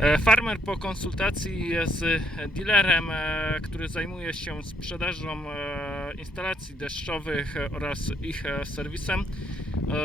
E, Farmer po konsultacji z dealerem, e, który zajmuje się sprzedażą e, instalacji deszczowych e, oraz ich e, serwisem,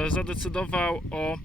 e, zadecydował o,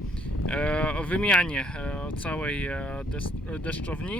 e, wymianie e, całej e, des- deszczowni.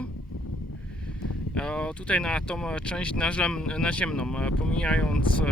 E, Tutaj na tą część naziem- naziemną, e, pomijając e,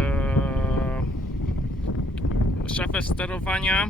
szafę sterowania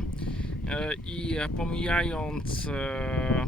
e, i pomijając e,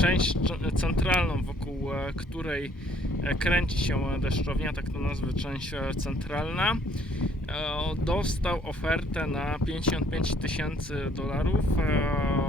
część centralną, wokół e, której e, kręci się deszczownia, tak to nazwę część e, centralna, dostał ofertę na 55 tysięcy dolarów.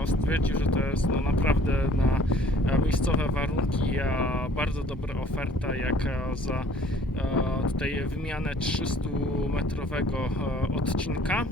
Stwierdził, że to jest no, naprawdę na miejscowe warunki bardzo dobra oferta, jak za tutaj wymianę 300 metrowego e, odcinka.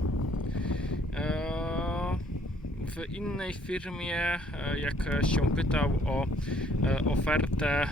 W innej firmie, e, jak się pytał o e, ofertę, e,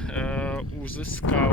uzyskał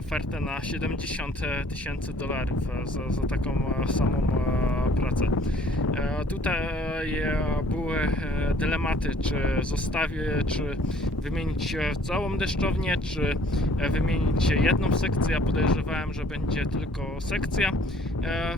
ofertę na 70 tysięcy dolarów e, za, za taką e, samą e, pracę. Tutaj były dylematy, czy zostawię, czy wymienić całą deszczownię, czy wymienić jedną sekcję. Ja podejrzewałem, że będzie tylko sekcja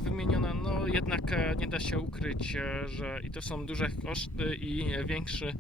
wymieniona. No jednak nie da się ukryć, że i to są duże koszty i większy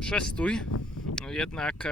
przestój. Jednak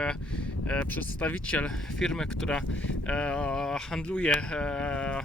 przedstawiciel firmy, która e, handluje e,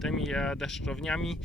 tymi e, deszczowniami,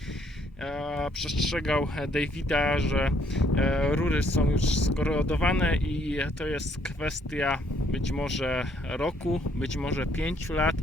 e, przestrzegał Davida, że e, rury są już skorodowane i to jest kwestia być może roku, być może pięciu lat,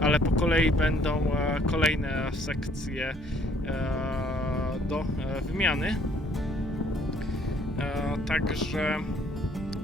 ale po kolei będą e, kolejne sekcje e, do e, wymiany. E, Także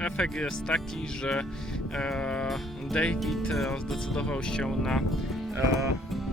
efekt jest taki, że e, David e, zdecydował się na e,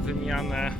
wymianę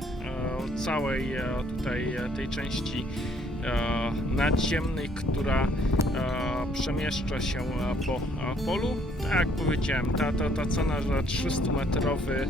całej tutaj tej części nadziemnej, która przemieszcza się po polu. Tak jak powiedziałem, ta, ta, ta cena za 300 metrowy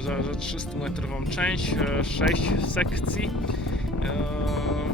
za, za 300 metrową część, 6 sekcji,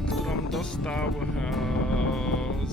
którą dostał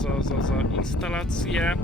za, za, za instalację e,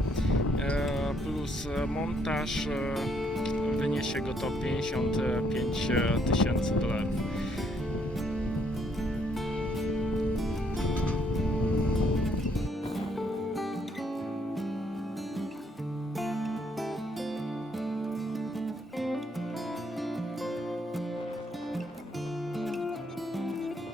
plus montaż e, wyniesie go to 55 tysięcy dolarów.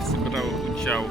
Akcji brały udział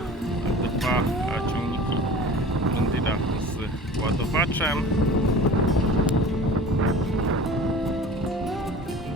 dwa ciągniki John z ładowaczem.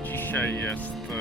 Dzisiaj jest e, e,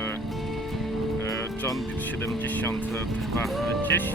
John Deere 7210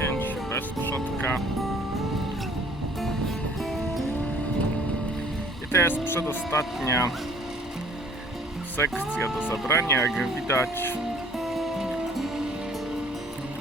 bez przodka. I to jest przedostatnia sekcja do zabrania, jak widać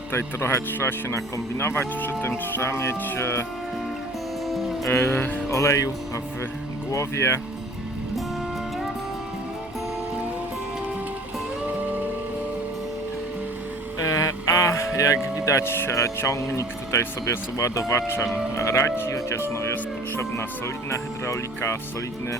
tutaj trochę trzeba się nakombinować, przy tym trzeba mieć e, e, oleju w głowie. E, a jak widać ciągnik tutaj sobie z ładowaczem radzi, chociaż no, jest potrzebna solidna hydraulika, solidny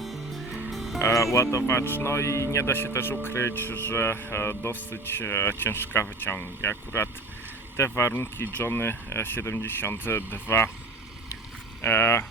ładowacz, no i nie da się też ukryć, że dosyć ciężka wyciągnik. Akurat te warunki Johnny e, 72 e,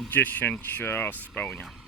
10 e, spełnia.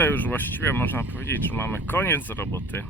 Tutaj już właściwie można powiedzieć, że mamy koniec roboty.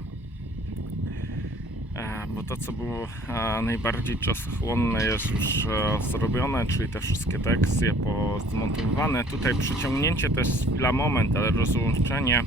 E, Bo to, co było e, najbardziej czasochłonne, jest już e, zrobione, czyli te wszystkie tekstie zmontowane. Tutaj przyciągnięcie jest chwila moment, ale rozłączenie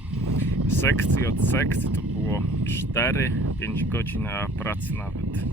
sekcji od sekcji to było 4-5 godzin pracy nawet.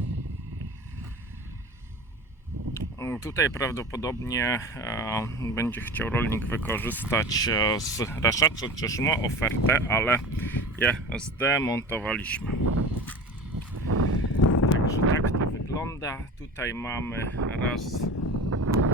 Tutaj prawdopodobnie e, będzie chciał rolnik wykorzystać e, z raszacza, ma ofertę, ale je zdemontowaliśmy. Także tak to wygląda. Tutaj mamy raz,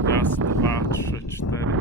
raz, dwa, trzy, cztery,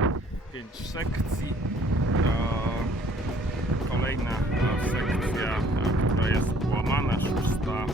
pięć sekcji. E, Kolejna sekcja, która jest połamana, szósta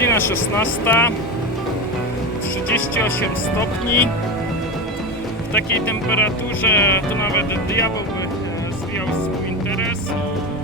Godzina 16, 38 stopni. W takiej temperaturze to nawet diabeł by e, zwijał swój interes.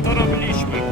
To robiliśmy.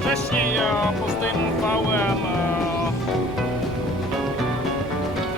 Wcześniej ja pozdejmowałem e,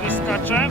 pryskacze.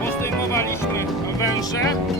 Pozdejmowaliśmy węże.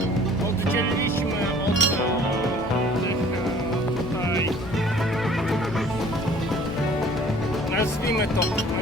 走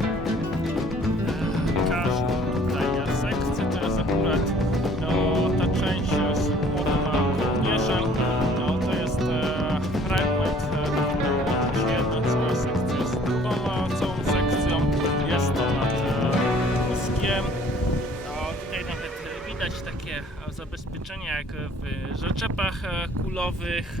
widać takie e, zabezpieczenia jak w rzeczepach e, kulowych.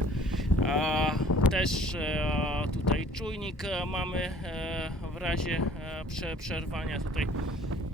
Też e, tutaj czujnik e, mamy e, w razie e, prze, przerwania. Tutaj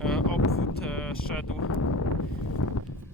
e, obwód e, szedł.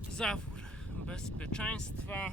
Zawór bezpieczeństwa.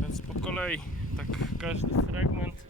Więc po kolei tak każdy fragment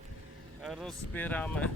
e, rozbieramy.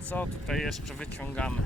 Co tutaj jeszcze wyciągamy?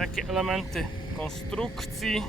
Takie elementy konstrukcji.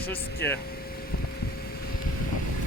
Wszystkie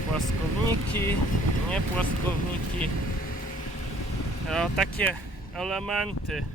płaskowniki, nie płaskowniki. E, takie elementy,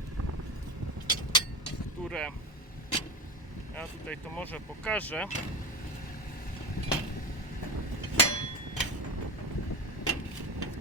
które ja tutaj to może pokażę.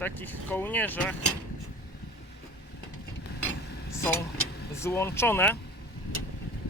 Takich kołnierzach są złączone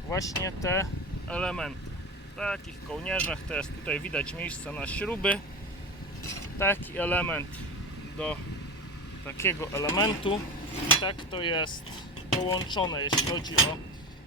właśnie te elementy. W takich kołnierzach jest tutaj widać miejsce na śruby. Taki element do takiego elementu i tak to jest połączone, jeśli chodzi o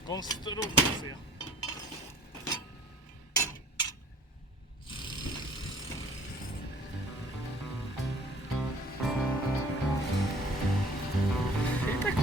konstrukcję.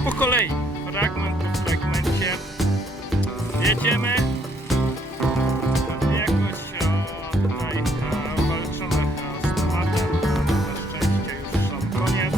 Po kolei, fragment po fragmencie jedziemy. Jakoś e, tutaj e, e, z tematem. Na szczęście już sam koniec.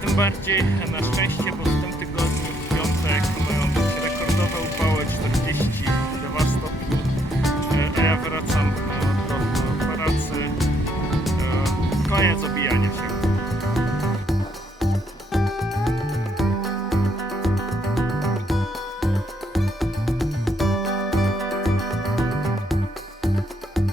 Tym bardziej na szczęście